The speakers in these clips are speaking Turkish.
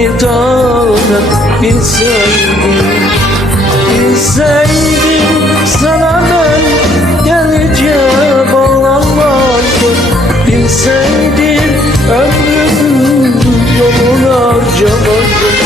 bir tanem bilseydim Bilseydim sana ben gelince bağlanmazdım. Bilseydim ömrümün yolunu harcamazdım.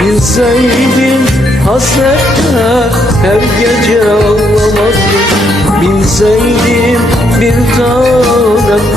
Bilseydim hasrette her gece ağlamazdım. Bilseydim bir tanem